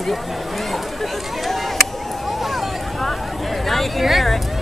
Now you can hear it.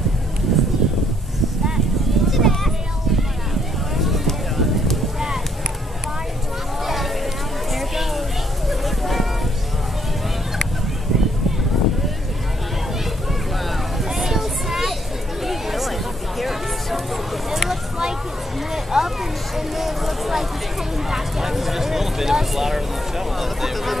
up and, then it looks like it's coming back down. It's just a little bit of a ladder on the shovel.